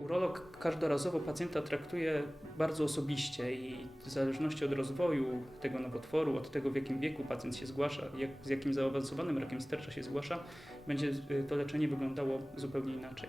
Urolog każdorazowo pacjenta traktuje bardzo osobiście i w zależności od rozwoju tego nowotworu, od tego w jakim wieku pacjent się zgłasza, jak, z jakim zaawansowanym rakiem stercza się zgłasza, będzie y, to leczenie wyglądało zupełnie inaczej.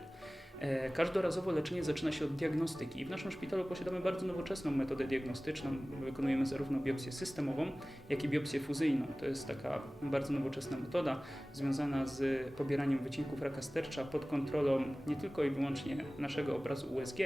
E, Każdorazowo leczenie zaczyna się od diagnostyki i w naszym szpitalu posiadamy bardzo nowoczesną metodę diagnostyczną. Wykonujemy zarówno biopsję systemową, jak i biopsję fuzyjną. To jest taka bardzo nowoczesna metoda związana z pobieraniem wycinków raka stercza pod kontrolą nie tylko i wyłącznie naszego obrazu USG,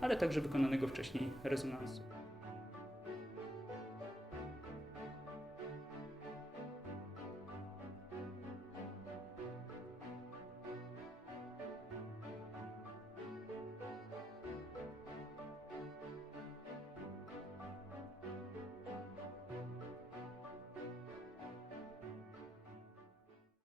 ale także wykonanego wcześniej rezonansu.